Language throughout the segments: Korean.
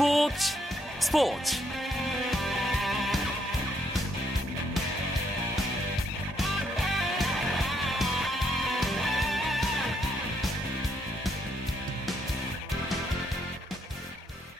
스포츠 스포츠.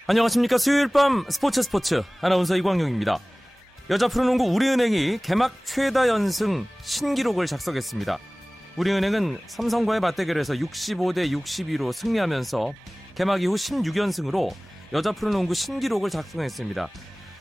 안녕하십니까. 수요일 밤 스포츠 스포츠. 아나운서 이광용입니다. 여자 프로농구 우리은행이 개막 최다 연승 신기록을 작성했습니다. 우리은행은 삼성과의 맞대결에서 65대 62로 승리하면서 개막 이후 16연승으로 여자 프로농구 신기록을 작성했습니다.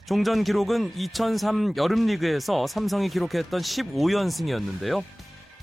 종전 기록은 2003 여름리그에서 삼성이 기록했던 15연승이었는데요.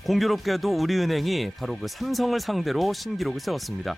공교롭게도 우리은행이 바로 그 삼성을 상대로 신기록을 세웠습니다.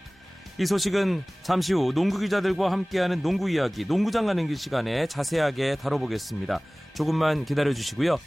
이 소식은 잠시 후 농구 기자들과 함께하는 농구 이야기, 농구장 가는 길 시간에 자세하게 다뤄보겠습니다. 조금만 기다려 주시고요.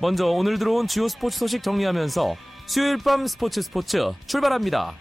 먼저 오늘 들어온 주요 스포츠 소식 정리하면서 수요일 밤 스포츠 스포츠 출발합니다.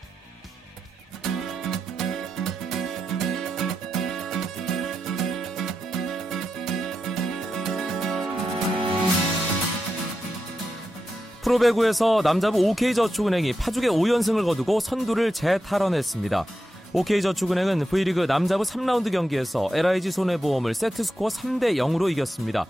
프로배구에서 남자부 OK저축은행이 파죽의 5연승을 거두고 선두를 재탈환했습니다. OK저축은행은 V리그 남자부 3라운드 경기에서 LIG 손해보험을 세트스코어 3대 0으로 이겼습니다.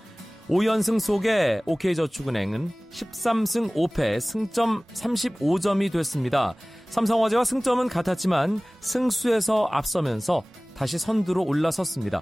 5연승 속에 OK저축은행은 13승 5패 승점 35점이 됐습니다. 삼성화재와 승점은 같았지만 승수에서 앞서면서 다시 선두로 올라섰습니다.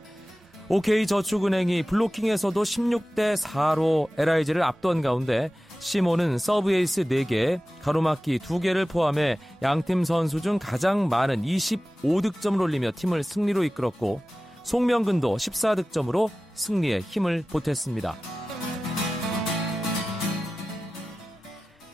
OK저축은행이 블로킹에서도 16대 4로 LIG를 압도한 가운데 시모는 서브 에이스 4개, 가로막기 2개를 포함해 양팀 선수 중 가장 많은 25득점을 올리며 팀을 승리로 이끌었고 송명근도 14득점으로 승리에 힘을 보탰습니다.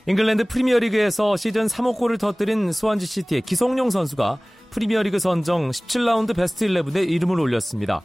잉글랜드 프리미어리그에서 시즌 3호 골을 터뜨린 스완지 시티의 기성용 선수가 프리미어리그 선정 17라운드 베스트 11에 이름을 올렸습니다.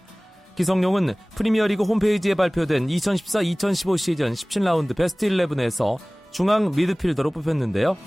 기성용은 프리미어리그 홈페이지에 발표된 2014-2015 시즌 17라운드 베스트 11에서 중앙 미드필더로 뽑혔는데요.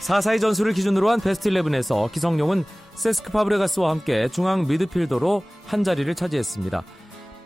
4사의 전술을 기준으로 한 베스트 11에서 기성용은 세스크 파브레가스와 함께 중앙 미드필더로 한 자리를 차지했습니다.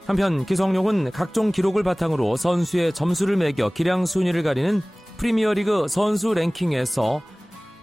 한편 기성용은 각종 기록을 바탕으로 선수의 점수를 매겨 기량 순위를 가리는 프리미어리그 선수 랭킹에서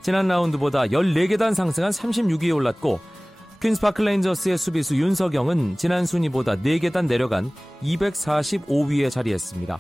지난 라운드보다 14계단 상승한 36위에 올랐고 퀸스파크 레인저스의 수비수 윤석영은 지난 순위보다 4계단 내려간 245위에 자리했습니다.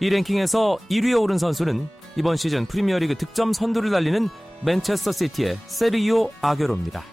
이 랭킹에서 1위에 오른 선수는 이번 시즌 프리미어리그 득점 선두를 달리는 맨체스터 시티의 세르히오 아게로입니다.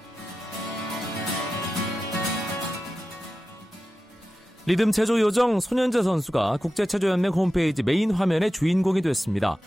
리듬 체조 요정 손연재 선수가 국제체조연맹 홈페이지 메인 화면의 주인공이 됐습니다.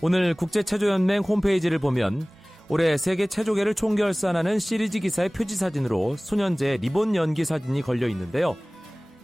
오늘 국제체조연맹 홈페이지를 보면 올해 세계 체조계를 총결산하는 시리즈 기사의 표지 사진으로 손연재의 리본 연기 사진이 걸려 있는데요.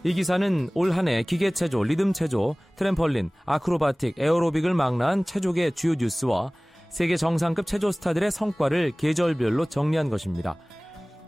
이 기사는 올 한해 기계 체조, 리듬 체조, 트램펄린, 아크로바틱, 에어로빅을 망라한 체조계 주요 뉴스와 세계 정상급 체조 스타들의 성과를 계절별로 정리한 것입니다.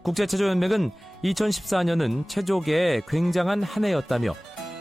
국제체조연맹은 2014년은 체조계의 굉장한 한 해였다며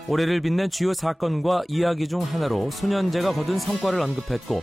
올해를 빛낸 주요 사건과 이야기 중 하나로 소년제가 거둔 성과를 언급했고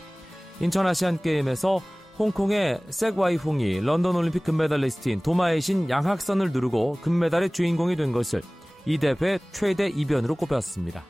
인천 아시안 게임에서 홍콩의 섹와이홍이 런던 올림픽 금메달리스트인 도마의 신 양학선을 누르고 금메달의 주인공이 된 것을 이 대회 최대 이변으로 꼽았습니다.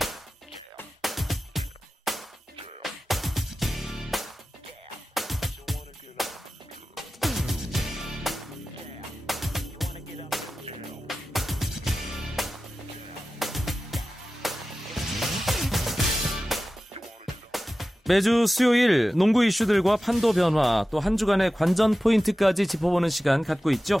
매주 수요일 농구 이슈들과 판도 변화 또 한 주간의 관전 포인트까지 짚어보는 시간 갖고 있죠.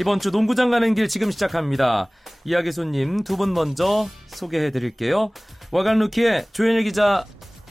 이번 주 농구장 가는 길 지금 시작합니다. 이야기 손님 두 분 먼저 소개해 드릴게요. 월간 루키의 조현일 기자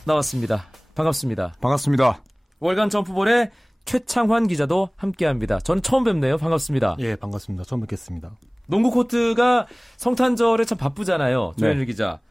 나왔습니다. 반갑습니다. 반갑습니다. 월간 점프볼의 최창환 기자도 함께합니다. 저는 처음 뵙네요. 반갑습니다. 예, 반갑습니다. 처음 뵙겠습니다. 농구 코트가 성탄절에 참 바쁘잖아요. 조현일 네. 기자.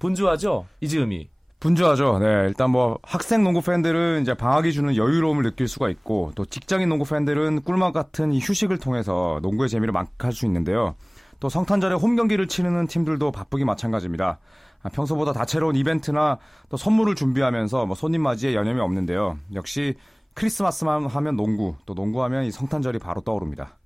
분주하죠? 이즈음이. 분주하죠. 네, 일단 뭐 학생 농구 팬들은 이제 방학이 주는 여유로움을 느낄 수가 있고 또 직장인 농구 팬들은 꿀맛 같은 이 휴식을 통해서 농구의 재미를 만끽할 수 있는데요. 또 성탄절에 홈 경기를 치르는 팀들도 바쁘기 마찬가지입니다. 아, 평소보다 다채로운 이벤트나 또 선물을 준비하면서 뭐 손님 맞이에 여념이 없는데요. 역시 크리스마스만 하면 농구, 또 농구하면 이 성탄절이 바로 떠오릅니다.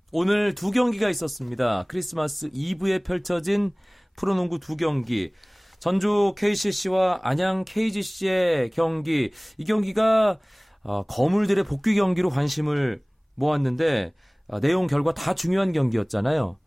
오늘 두 경기가 있었습니다. 크리스마스 이브에 펼쳐진 프로농구 두 경기. 전주 KCC와 안양 KGC의 경기 이 경기가 어, 거물들의 복귀 경기로 관심을 모았는데 어, 내용 결과 다 중요한 경기였잖아요.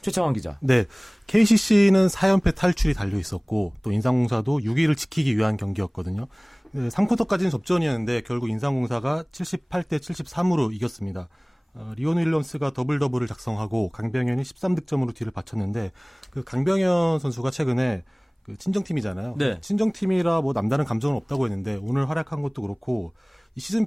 최창원 기자. 네. KCC는 4연패 탈출이 달려 있었고 또 인상공사도 6위를 지키기 위한 경기였거든요. 네, 3쿼터까지는 접전이었는데 결국 인상공사가 78대 73으로 이겼습니다. 어, 리온 윌리엄스가 더블 더블을 작성하고 강병현이 13득점으로 뒤를 받쳤는데 그 강병현 선수가 최근에 그 친정팀이잖아요. 네. 친정팀이라 뭐 남다른 감정은 없다고 했는데 오늘 활약한 것도 그렇고 이 시즌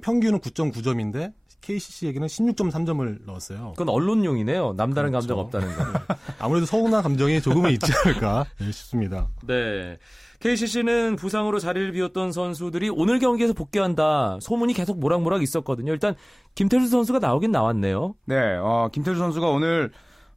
평균은 9.9점인데 KCC에게는 16.3점을 넣었어요. 그건 언론용이네요. 남다른 그렇죠. 감정 없다는 거. 아무래도 서운한 감정이 조금은 있지 않을까 네, 싶습니다. 네. KCC는 부상으로 자리를 비웠던 선수들이 오늘 경기에서 복귀한다. 소문이 계속 모락모락 있었거든요. 일단 김태술 선수가 나오긴 나왔네요. 네, 어, 김태술 선수가 오늘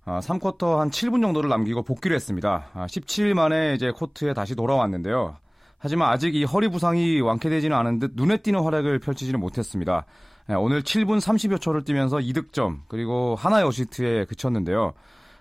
어, 3쿼터 한 7분 정도를 남기고 복귀를 했습니다. 아, 17일 만에 이제 코트에 다시 돌아왔는데요. 하지만 아직 이 허리 부상이 완쾌되지는 않은 듯 눈에 띄는 활약을 펼치지는 못했습니다. 네, 오늘 7분 30여 초를 뛰면서 2득점 그리고 하나의 어시스트에 그쳤는데요.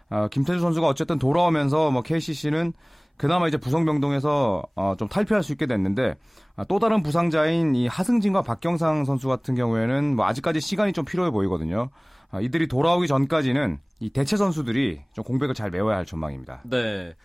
어, 김태술 선수가 어쨌든 돌아오면서 뭐 KCC는 그나마 이제 부상병동에서 어, 좀 탈피할 수 있게 됐는데 아, 또 다른 부상자인 이 하승진과 박경상 선수 같은 경우에는 뭐 아직까지 시간이 좀 필요해 보이거든요. 아, 이들이 돌아오기 전까지는 이 대체 선수들이 좀 공백을 잘 메워야 할 전망입니다. 네.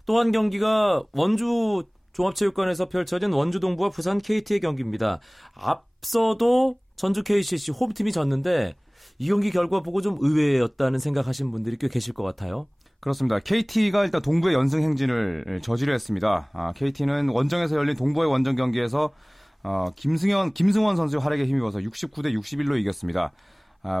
또한 경기가 원주 종합체육관에서 펼쳐진 원주 동부와 부산 KT의 경기입니다. 앞서도 전주 KCC 홈팀이 졌는데 이 경기 결과 보고 좀 의외였다는 생각하신 분들이 꽤 계실 것 같아요. 그렇습니다. KT가 일단 동부의 연승 행진을 저지를 했습니다. 아, KT는 원정에서 열린 동부의 원정 경기에서 어, 김승현, 김승원 선수의 활약에 힘입어서 69대 61로 이겼습니다. 아,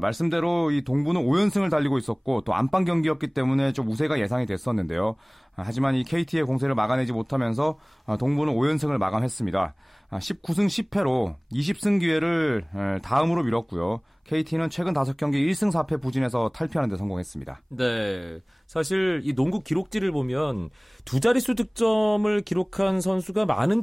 말씀대로 이 동부는 5연승을 달리고 있었고 또 안방 경기였기 때문에 좀 우세가 예상이 됐었는데요. 아, 하지만 이 KT의 공세를 막아내지 못하면서 아, 동부는 5연승을 마감했습니다. 아, 19승 10패로 20승 기회를 에, 다음으로 밀었고요. KT는 최근 5경기 1승 4패 부진해서 탈피하는 데 성공했습니다. 네. 사실 이 농구 기록지를 보면 두 자릿수 득점을 기록한 선수가 많은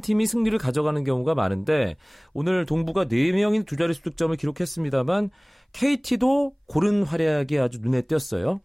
팀이 승리를 가져가는 경우가 많은데 오늘 동부가 4명인 두 자릿수 득점을 기록했습니다만 KT도 고른 활약이 아주 눈에 띄었어요.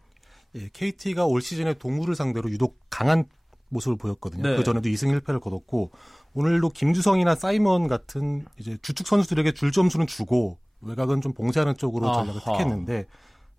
예, KT가 올 시즌에 동부를 상대로 유독 강한 모습을 보였거든요. 네. 그 전에도 2승 1패를 거뒀고 오늘도 김주성이나 사이먼 같은 이제 주축 선수들에게 줄 점수는 주고 외곽은 좀 봉쇄하는 쪽으로 전략을 아하. 택했는데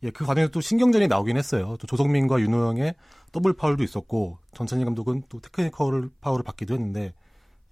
예, 그 과정에서 또 신경전이 나오긴 했어요. 또 조성민과 윤호영의 더블 파울도 있었고 전창진 감독은 또 테크니컬 파울을 받기도 했는데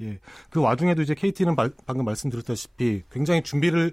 예, 그 와중에도 이제 KT는 방금 말씀드렸다시피 굉장히 준비를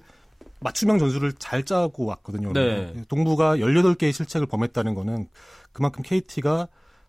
맞춤형 전술을 잘 짜고 왔거든요. 네. 동부가 18개의 실책을 범했다는 거는 그만큼 KT가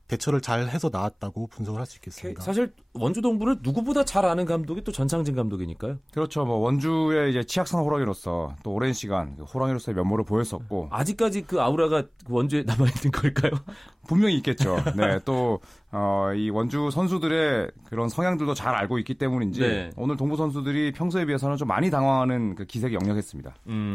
대처를 잘 해서 나왔다고 분석을 할 수 있겠습니다. 사실 원주 동부를 누구보다 잘 아는 감독이 또 전창진 감독이니까요. 그렇죠. 뭐 원주의 이제 치악산 호랑이로서 또 오랜 시간 그 호랑이로서의 면모를 보였었고 아직까지 그 아우라가 그 원주에 남아 있는 걸까요? 분명히 있겠죠. 네, 또 어, 이 원주 선수들의 그런 성향들도 잘 알고 있기 때문인지 네. 오늘 동부 선수들이 평소에 비해서는 좀 많이 당황하는 그 기색이 역력했습니다. 음,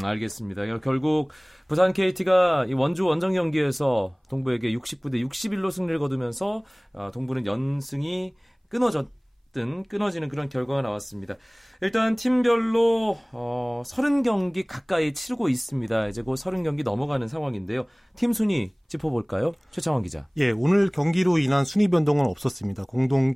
알겠습니다. 결국 부산 KT가 이 원주 원정 경기에서 동부에게 69대 61로 승리를 거두면서 어, 동부는 연승이 끊어졌 든 끊어지는 그런 결과가 나왔습니다. 일단 팀별로 어, 30경기 가까이 치르고 있습니다. 이제 곧 30경기 넘어가는 상황인데요. 팀 순위 짚어볼까요? 최창원 기자. 예, 오늘 경기로 인한 순위 변동은 없었습니다. 공동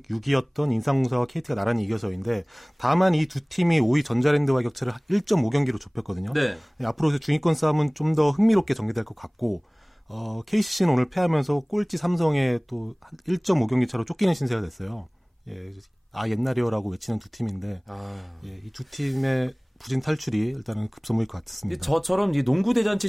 6위였던 인상공사와 KT가 나란히 이겨서인데 다만 이 두 팀이 5위 전자랜드와 격차를 1.5경기로 좁혔거든요. 네. 예, 앞으로 중위권 싸움은 좀 더 흥미롭게 전개될 것 같고 어, KCC는 오늘 패하면서 꼴찌 삼성에 또 1.5경기 차로 쫓기는 신세가 됐어요. 예, 아 옛날이요라고 외치는 두 팀인데 아. 예, 이 두 팀의 부진 탈출이 일단은 급선무일 것 같습니다. 저처럼 이 농구 대잔치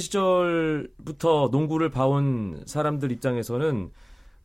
시절부터 농구를 봐온 사람들 입장에서는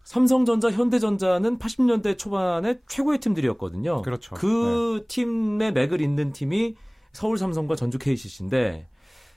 삼성전자, 현대전자는 80년대 초반에 최고의 팀들이었거든요. 그렇죠. 그 팀의 맥을 잇는 팀이 서울 삼성과 전주 KCC인데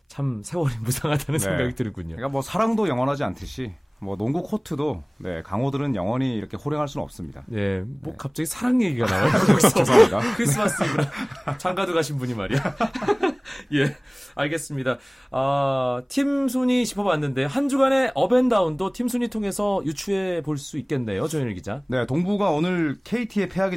참 세월이 무상하다는 네. 생각이 들군요. 그러니까 뭐 사랑도 영원하지 않듯이 뭐 농구 코트도 네, 강호들은 영원히 이렇게 호령할 수는 없습니다. 예, 뭐 갑자기 사랑 얘기가 나와요. 거기서 죄송합니다. 크리스마스 이브라 장가도 가신 분이 말이야. 예, 알겠습니다. 아, 팀 순위 짚어봤는데 한 주간의 업앤다운도 팀 순위 통해서 유추해 볼 수 있겠네요, 조현일 기자. 네, 동부가 오늘 KT에 패하기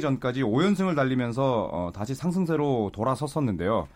전까지 5연승을 달리면서 어, 다시 상승세로 돌아섰었는데요.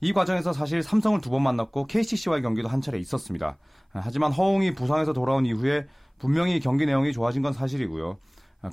이 과정에서 사실 삼성을 두 번 만났고 KCC와의 경기도 한 차례 있었습니다. 아, 하지만 허웅이 부상에서 돌아온 이후에 분명히 경기 내용이 좋아진 건 사실이고요.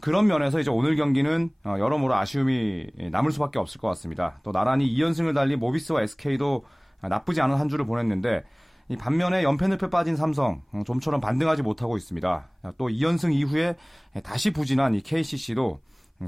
그런 면에서 이제 오늘 경기는 어, 여러모로 아쉬움이 남을 수밖에 없을 것 같습니다. 또 나란히 2연승을 달린 모비스와 SK도 나쁘지 않은 한 주를 보냈는데 이 반면에 연패 늪에 빠진 삼성 어, 좀처럼 반등하지 못하고 있습니다. 또 2연승 이후에 다시 부진한 이 KCC도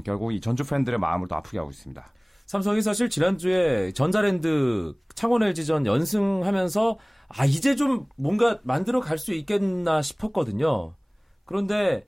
결국 이 전주 팬들의 마음을 또 아프게 하고 있습니다. 삼성이 사실 지난주에 전자랜드 창원 LG전 연승하면서 아 이제 좀 뭔가 만들어 갈 수 있겠나 싶었거든요. 그런데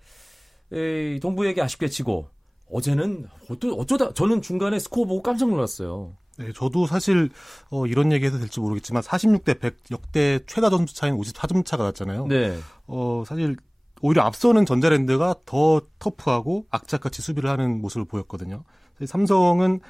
에이, 동부에게 아쉽게 치고 어제는 어쩌, 어쩌다 저는 중간에 스코어 보고 깜짝 놀랐어요. 네, 저도 사실 어, 이런 얘기해도 될지 모르겠지만 46대 100 역대 최다 점수 차이는 54점 차가 났잖아요. 네. 어, 사실 오히려 앞서는 전자랜드가 더 터프하고 악착같이 수비를 하는 모습을 보였거든요. 삼성은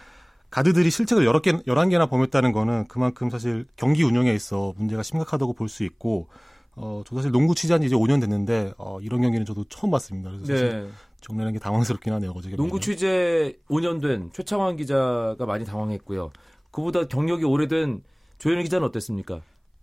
가드들이 실책을 여러 개, 11개나 범했다는 거는 그만큼 사실 경기 운영에 있어 문제가 심각하다고 볼 수 있고, 어, 저 사실 농구 취재한 지 이제 5년 됐는데, 어, 이런 경기는 저도 처음 봤습니다. 그래서 사실 네. 정리하는 게 당황스럽긴 하네요, 어제 농구 취재 5년 된 최창환 기자가 많이 당황했고요. 그보다 경력이 오래된 조현일 기자는 어땠습니까?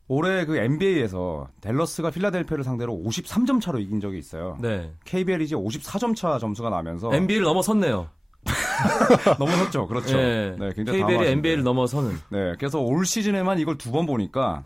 올해 그 NBA에서 댈러스가 필라델피아를 상대로 53점 차로 이긴 적이 있어요. 네. KBL이 이제 54점 차 점수가 나면서 NBA를 넘어섰네요. 넘어섰죠. 그렇죠. 네. 네, 굉장히 KBL이. NBA를 넘어서는. 네, 그래서 올 시즌에만 이걸 두 번 보니까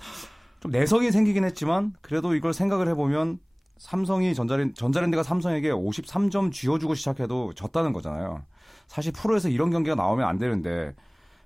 좀 내성이 생기긴 했지만 그래도 이걸 생각을 해보면 삼성이 전자랜, 전자랜드가 삼성에게 53점 쥐어주고 시작해도 졌다는 거잖아요. 사실 프로에서 이런 경기가 나오면 안 되는데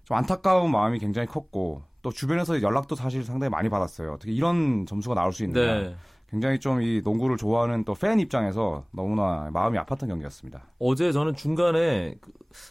좀 안타까운 마음이 굉장히 컸고 또 주변에서 연락도 사실 상당히 많이 받았어요. 어떻게 이런 점수가 나올 수 있느냐. 네. 굉장히 좀 이 농구를 좋아하는 또 팬 입장에서 너무나 마음이 아팠던 경기였습니다. 어제 저는 중간에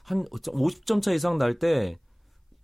그한 50점 차 이상 날 때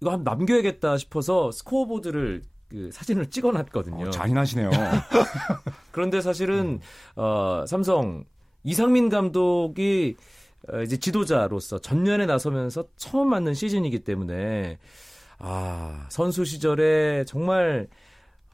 이거 한 남겨야겠다 싶어서 스코어보드를 그 사진을 찍어놨거든요. 어, 잔인하시네요. 그런데 사실은 어, 삼성 이상민 감독이 어, 이제 지도자로서 전면에 나서면서 처음 맞는 시즌이기 때문에 아 선수 시절에 정말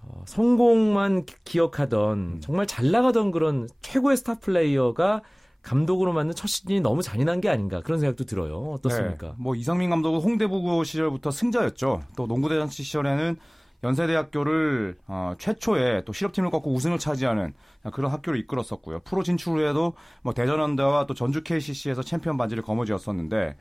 어, 성공만 기- 기억하던 정말 잘 나가던 그런 최고의 스타 플레이어가 감독으로 맞는 첫 시즌이 너무 잔인한 게 아닌가 그런 생각도 들어요. 어떻습니까? 네, 뭐 이상민 감독은 홍대부고 시절부터 승자였죠. 또 농구대잔치 시절에는 연세대학교를 어, 최초의 또 실업팀을 꺾고 우승을 차지하는 그런 학교를 이끌었었고요. 프로 진출 후에도 뭐 대전현대와 또 전주 KCC에서 챔피언 반지를 거머쥐었었는데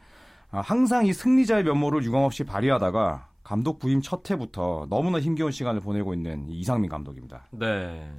아, 항상 이 승리자의 면모를 유감없이 발휘하다가 감독 부임 첫 해부터 너무나 힘겨운 시간을 보내고 있는 이 이상민 감독입니다. 네.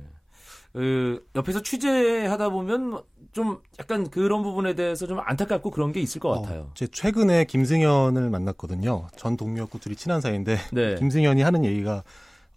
그 옆에서 취재하다 보면 좀 약간 그런 부분에 대해서 좀 안타깝고 그런 게 있을 것 같아요. 어, 제 최근에 김승현을 만났거든요. 전 동료였고 둘이 친한 사이인데 네. 김승현이 하는 얘기가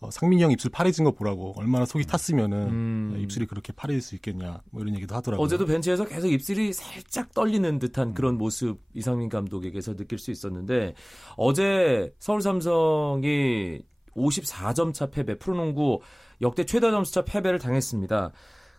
어, 상민이 형 입술 파래진 거 보라고 얼마나 속이 탔으면은 음. 입술이 그렇게 파래질 수 있겠냐 뭐 이런 얘기도 하더라고요. 어제도 벤치에서 계속 입술이 살짝 떨리는 듯한 그런 모습 이상민 감독에게서 느낄 수 있었는데 어제 서울 삼성이 54점 차 패배 프로농구 역대 최다 점수차 패배를 당했습니다.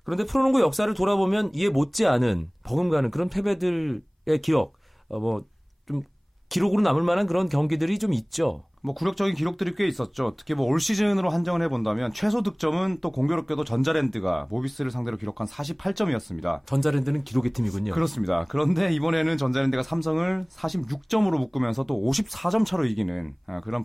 그런데 프로농구 역사를 돌아보면 이에 못지 않은 버금가는 그런 패배들의 기억 어, 뭐좀 기록으로 남을 만한 그런 경기들이 좀 있죠. 뭐 굴욕적인 기록들이 꽤 있었죠. 특히 뭐 올 시즌으로 한정을 해본다면 최소 득점은 또 공교롭게도 전자랜드가 모비스를 상대로 기록한 48점이었습니다. 전자랜드는 기록의 팀이군요. 그렇습니다. 그런데 이번에는 전자랜드가 삼성을 46점으로 묶으면서 또 54점 차로 이기는 아, 그런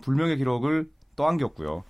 불명의 기록을 떠안겼고요.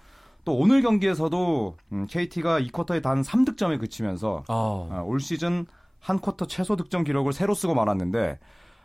또 오늘 경기에서도 음, KT가 2쿼터에 단 3득점에 그치면서 아, 아, 올 시즌 한 쿼터 최소 득점 기록을 새로 쓰고 말았는데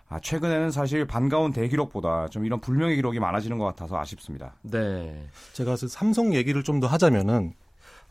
아, 최근에는 사실 반가운 대기록보다 좀 이런 불명의 기록이 많아지는 것 같아서 아쉽습니다. 네. 제가 그 삼성 얘기를 좀 더 하자면은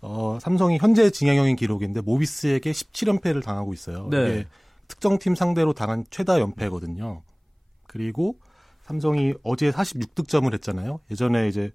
어, 삼성이 현재 진행형인 기록인데 모비스에게 17연패를 당하고 있어요. 네. 이게 특정 팀 상대로 당한 최다 연패거든요. 그리고 삼성이 어제 46득점을 했잖아요. 예전에 이제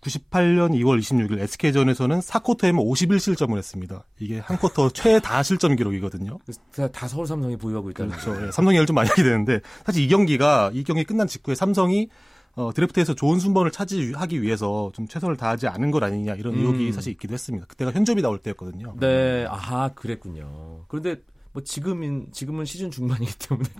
98년 2월 26일 SK전에서는 4쿼터에만 51실점을 했습니다. 이게 한 쿼터 최다 실점 기록이거든요. 다, 다 서울 삼성이 보유하고 있다는 거죠. 그렇죠. 예, 삼성 얘기를 좀 많이 하게 되는데 사실 이 경기가 이 경기 끝난 직후에 삼성이 어, 드래프트에서 좋은 순번을 차지하기 위해서 좀 최선을 다하지 않은 것 아니냐 이런 음. 의혹이 사실 있기도 했습니다. 그때가 현접이 나올 때였거든요. 네, 아하, 그랬군요. 그런데 뭐 지금인 지금은 시즌 중반이기 때문에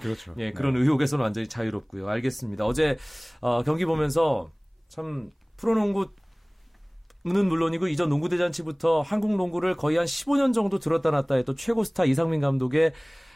그렇죠. 예, 그런 의혹에서는 완전히 자유롭고요. 알겠습니다. 어제 어, 경기 보면서 참 프로농구는 물론이고 이전 농구 대잔치부터 한국 농구를 거의 한 15년 정도 들었다 놨다 했던 최고 스타 이상민 감독의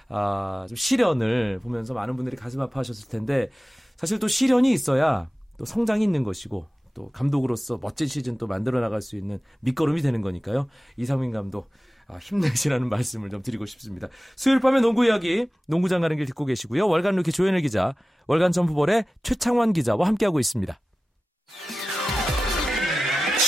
아, 좀 시련을 보면서 많은 분들이 가슴 아파하셨을 텐데 사실 또 시련이 있어야 또 성장이 있는 것이고 또 감독으로서 멋진 시즌 또 만들어 나갈 수 있는 밑거름이 되는 거니까요. 이상민 감독 아, 힘내시라는 말씀을 좀 드리고 싶습니다. 수요일 밤에 농구 이야기, 농구장 가는 길 듣고 계시고요. 월간 루키 조현일 기자, 월간 점프볼의 최창환 기자와 함께하고 있습니다.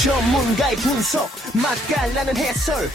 전문가의 분석. 맛깔나는 해설.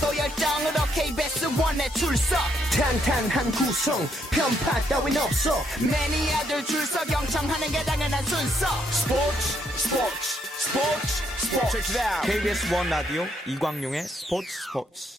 또 열정으로 KBS one에 출석. 탄탄한 구성. 편파 따윈 없어. 매니아들 줄서 경청하는 게 당연한 순서. 스포츠 스포츠 스포츠 스포츠. KBS 원 라디오 이광용의 스포츠 스포츠.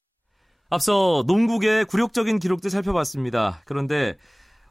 앞서 농구계 굴욕적인 기록들 살펴봤습니다. 그런데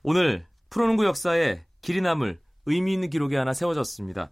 오늘 프로농구 역사에 길이 남을 의미 있는 기록이 하나 세워졌습니다.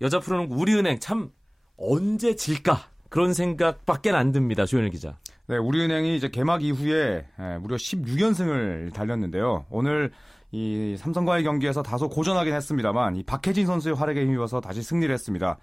여자 프로농구 우리은행 참 언제 질까? 그런 생각밖에 안 듭니다. 조현일 기자. 네, 우리은행이 이제 개막 이후에 예, 무려 16연승을 달렸는데요. 오늘 이 삼성과의 경기에서 다소 고전하긴 했습니다만 이 박혜진 선수의 활약에 힘입어서 다시 승리를 했습니다.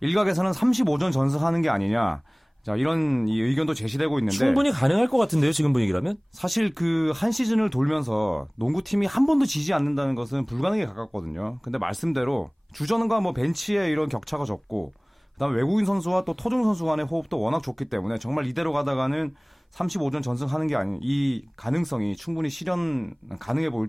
일각에서는 35전 전승하는 게 아니냐. 자, 이런 이 의견도 제시되고 있는데 충분히 가능할 것 같은데요, 지금 분위기라면? 사실 그 한 시즌을 돌면서 농구팀이 한 번도 지지 않는다는 것은 불가능에 가깝거든요. 근데 말씀대로 주전과 뭐 벤치에 이런 격차가 적고 그다음 외국인 선수와 또 토종 선수 간의 호흡도 워낙 좋기 때문에 정말 이대로 가다가는 35전 전승하는 게 아닌 이 가능성이 충분히 실현 가능해 보일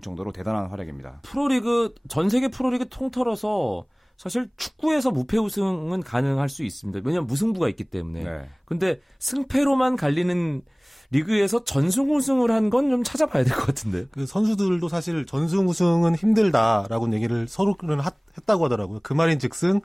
정도로 대단한 활약입니다. 프로리그 전 세계 프로리그 통틀어서 사실 축구에서 무패 우승은 가능할 수 있습니다. 왜냐하면 무승부가 있기 때문에. 네. 근데 승패로만 갈리는 리그에서 전승 우승을 한 건 좀 찾아봐야 될 것 같은데요. 그 선수들도 사실 전승 우승은 힘들다라고 얘기를 서로는 하- 했다고 하더라고요. 그 말인 즉슨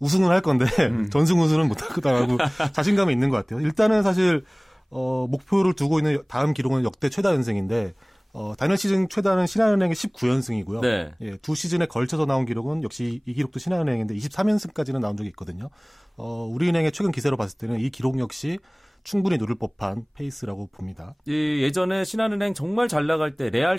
우승은 할 건데 전승 우승은 못 할 거다라고 자신감이 있는 것 같아요. 일단은 사실 어, 목표를 두고 있는 다음 기록은 역대 최다 연승인데 어, 단일 시즌 최다는 신한은행의 19연승이고요. 네. 예, 두 시즌에 걸쳐서 나온 기록은 역시 이 기록도 신한은행인데 23연승까지는 나온 적이 있거든요. 어, 우리은행의 최근 기세로 봤을 때는 이 기록 역시 충분히 누를 법한 페이스라고 봅니다. 이 예전에 신한은행 정말 잘 나갈 때 레알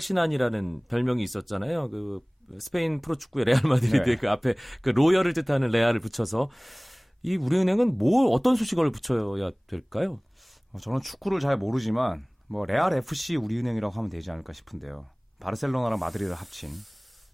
신한이라는 별명이 있었잖아요. 그 스페인 프로축구의 레알 마드리드 네. 그 앞에 그 로열을 뜻하는 레알을 붙여서 이 우리은행은 뭘 어떤 수식어를 붙여야 될까요? 어, 저는 축구를 잘 모르지만 뭐 레알 FC 우리은행이라고 하면 되지 않을까 싶은데요. 바르셀로나랑 마드리드를 합친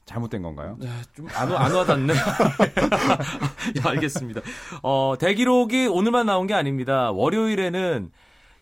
잘못된 건가요? 네, 좀안 안 와닿네. 예, 알겠습니다. 어, 대기록이 오늘만 나온 게 아닙니다. 월요일에는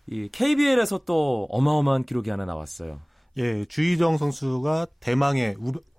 이 KBL에서 또 어마어마한 기록이 하나 나왔어요. 예, 주희정 선수가 대망의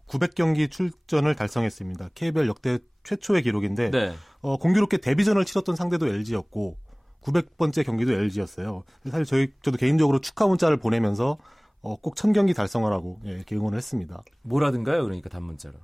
900경기 출전을 달성했습니다. KBL 역대 최초의 기록인데 네. 어, 공교롭게 데뷔전을 치렀던 상대도 LG였고 900번째 경기도 LG였어요. 사실 저희 저도 개인적으로 축하 문자를 보내면서 어, 꼭 1000경기 달성하라고 예, 이렇게 응원을 했습니다. 뭐라든가요? 그러니까 단문자로.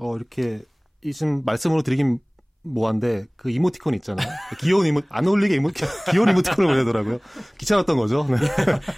어, 이렇게 이 지금 말씀으로 드리긴 뭐한데 그 이모티콘 있잖아요. 귀여운 이모 안 어울리게 이모 귀여운 이모티콘을 보내더라고요. 귀찮았던 거죠. 네.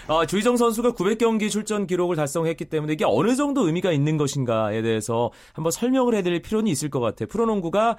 아, 주희정 선수가 900경기 출전 기록을 달성했기 때문에 이게 어느 정도 의미가 있는 것인가에 대해서 한번 설명을 해드릴 필요는 있을 것 같아요. 프로농구가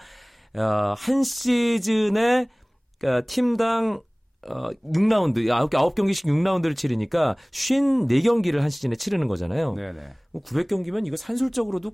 어, 한 시즌에 그러니까 팀당 어, 6라운드, 9, 9경기씩 6라운드를 치르니까 54경기를 한 시즌에 치르는 거잖아요. 네네. 900경기면 이거 산술적으로도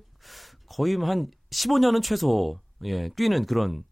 거의 한 15년은 최소 예, 뛰는 그런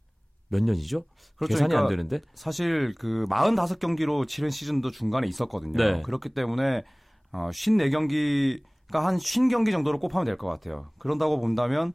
몇 년이죠? 그렇죠. 계산이 안 그러니까 되는데. 사실 그 45경기로 치른 시즌도 중간에 있었거든요. 네. 그렇기 때문에 어, 54경기가 한 50경기 정도로 꼽하면 될 것 같아요. 그런다고 본다면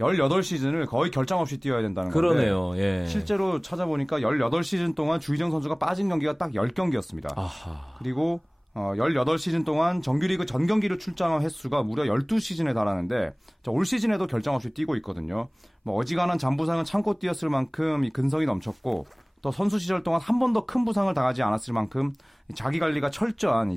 18시즌을 거의 결장 없이 뛰어야 된다는 건데 그러네요. 예. 실제로 찾아보니까 18시즌 동안 주희정 선수가 빠진 경기가 딱 10경기였습니다. 아하. 그리고 어, 18시즌 동안 정규리그 전 경기를 출장한 횟수가 무려 12시즌에 달하는데 자, 올 시즌에도 결장 없이 뛰고 있거든요. 뭐 어지간한 잔부상은 참고 뛰었을 만큼 이 근성이 넘쳤고 또 선수 시절 동안 한 번도 큰 부상을 당하지 않았을 만큼 자기 관리가 철저한 이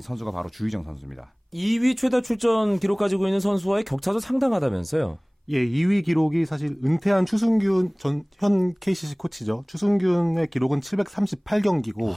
선수가 바로 주희정 선수입니다. 2위 최다 출전 기록 가지고 있는 선수와의 격차도 상당하다면서요. 예, 2위 기록이 사실 은퇴한 추승균 전 현 KCC 코치죠. 추승균의 기록은 738경기고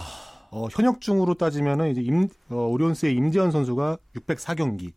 어, 현역 중으로 따지면은 이제 임, 어, 오리온스의 임지현 선수가 604경기.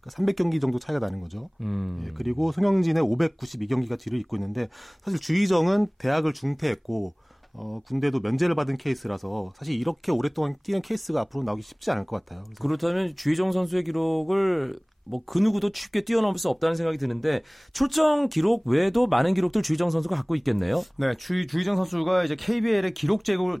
그러니까 300경기 정도 차이가 나는 거죠. 음. 예, 그리고 송영진의 592경기가 뒤를 잇고 있는데 사실 주희정은 대학을 중퇴했고 어, 군대도 면제를 받은 케이스라서 사실 이렇게 오랫동안 뛰는 케이스가 앞으로 나오기 쉽지 않을 것 같아요. 그렇다면 주희정 선수의 기록을 뭐 그 누구도 쉽게 뛰어넘을 수 없다는 생각이 드는데 출전 기록 외에도 많은 기록들 주희정 선수가 갖고 있겠네요. 네, 주, 주희정 선수가 이제 KBL의 기록 제조,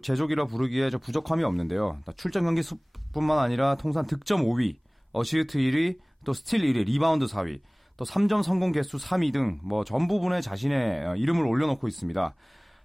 제조기라 부르기에 저 부족함이 없는데요. 출전 경기 수뿐만 아니라 통산 득점 5위, 어시스트 1위, 또 스틸 1위, 리바운드 4위, 또 3점 성공 개수 3위 등 뭐 전 부분에 자신의 어, 이름을 올려놓고 있습니다.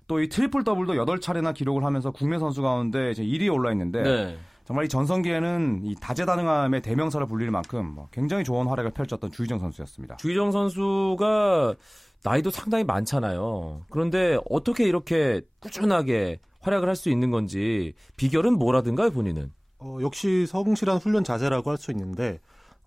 또 이 트리플 더블도 8차례나 기록을 하면서 국내 선수 가운데 이제 1위에 올라 있는데 네. 정말 이 전성기에는 이 다재다능함의 대명사를 불릴 만큼 뭐 굉장히 좋은 활약을 펼쳤던 주희정 선수였습니다. 주희정 선수가 나이도 상당히 많잖아요. 그런데 어떻게 이렇게 꾸준하게 활약을 할 수 있는 건지 비결은 뭐라든가요, 본인은? 어, 역시 성실한 훈련 자세라고 할 수 있는데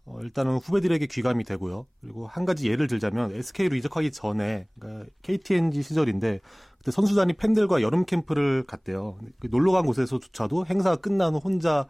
어, 일단은 후배들에게 귀감이 되고요. 그리고 한 가지 예를 들자면 SK로 이적하기 전에 그러니까 KTNG 시절인데 그때 선수단이 팬들과 여름 캠프를 갔대요. 그 놀러 간 곳에서조차도 행사가 끝난 후 혼자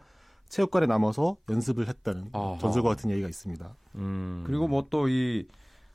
체육관에 남아서 연습을 했다는 아하. 전설과 같은 얘기가 있습니다. 음. 그리고 뭐 또 이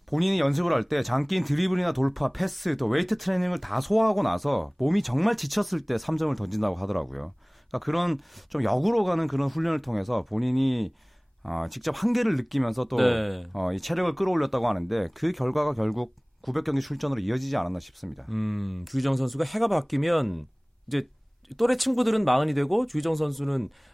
본인이 연습을 할 때 장기인 드리블이나 돌파, 패스, 또 웨이트 트레이닝을 다 소화하고 나서 몸이 정말 지쳤을 때 3점을 던진다고 하더라고요. 그러니까 그런 좀 역으로 가는 그런 훈련을 통해서 본인이 아, 직접 한계를 느끼면서 또 네. 어, 이 체력을 끌어올렸다고 하는데 그 결과가 결국 900경기 출전으로 이어지지 않았나 싶습니다. 음, 주희정 선수가 해가 바뀌면 이제 또래 친구들은 마흔이 되고 주희정 선수는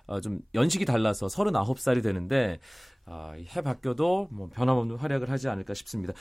어, 좀 연식이 달라서 39살이 되는데 아, 이해 바뀌어도 뭐 변함없는 활약을 하지 않을까 싶습니다.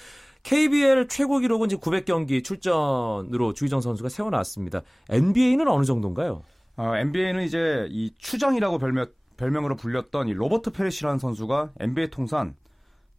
KBL 최고 기록은 지금 900경기 출전으로 주희정 선수가 세워놨습니다. NBA는 어느 정도인가요? 어, NBA는 이제 이 추장이라고 별명, 별명으로 불렸던 이 로버트 페리시라는 선수가 NBA 통산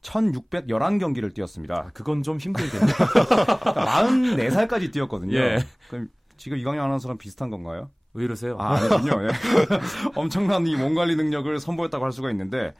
1611경기를 뛰었습니다. 아, 그건 좀 힘들겠네요. 그러니까 44살까지 뛰었거든요. 예. 그럼 지금 이광용 아나운서랑 비슷한 건가요? 왜 이러세요? 아, 아니군요. 예. 엄청난 이 몸 관리 능력을 선보였다고 할 수가 있는데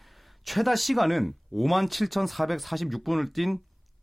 최다 시간은 57,446분을 뛴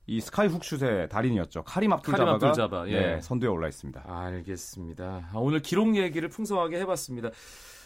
이 스카이 훅슛의 달인이었죠. 카림 압둘자바가 카림 예. 네, 선두에 올라 있습니다. 알겠습니다. 아, 오늘 기록 얘기를 풍성하게 해봤습니다.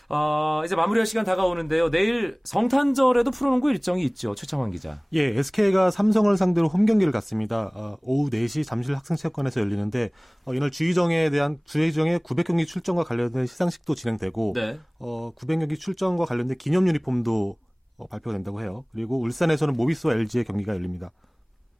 아, 이제 마무리할 시간 다가오는데요. 내일 성탄절에도 프로농구 일정이 있죠. 최창환 기자. 예, SK가 삼성을 상대로 홈 경기를 갖습니다. 어, 오후 4시 잠실 학생체육관에서 열리는데 어, 이날 주희정에 대한 주희정의 900경기 출전과 관련된 시상식도 진행되고 네. 어, 900경기 출전과 관련된 기념 유니폼도 어, 발표가 된다고 해요. 그리고 울산에서는 모비스와 LG의 경기가 열립니다.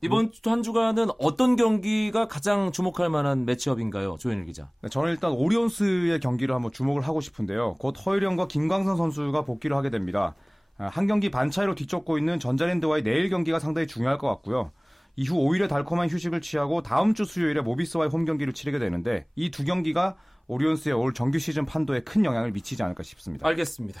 이번 주한 주간은 어떤 경기가 가장 주목할 만한 매치업인가요? 조현일 기자. 네, 저는 일단 오리온스의 경기를 한번 주목을 하고 싶은데요. 곧 허일영과 김광선 선수가 복귀를 하게 됩니다. 아, 한 경기 반 차이로 뒤쫓고 있는 전자랜드와의 내일 경기가 상당히 중요할 것 같고요. 이후 5일의 달콤한 휴식을 취하고 다음 주 수요일에 모비스와의 홈 경기를 치르게 되는데 이 두 경기가 오리온스의 올 정규 시즌 판도에 큰 영향을 미치지 않을까 싶습니다. 알겠습니다.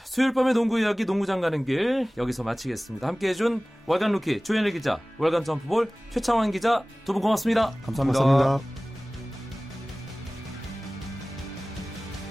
수요일 밤의 농구 이야기 농구장 가는 길 여기서 마치겠습니다. 함께 해 준 월간 루키 조현일 기자, 월간 점프볼 최창환 기자 두 분 고맙습니다. 감사합니다. 고맙습니다.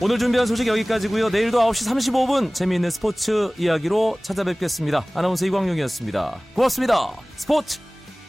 오늘 준비한 소식 여기까지고요. 내일도 9시 35분 재미있는 스포츠 이야기로 찾아뵙겠습니다. 아나운서 이광용이었습니다. 고맙습니다. 스포츠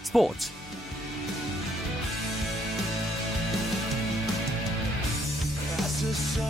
스포츠 so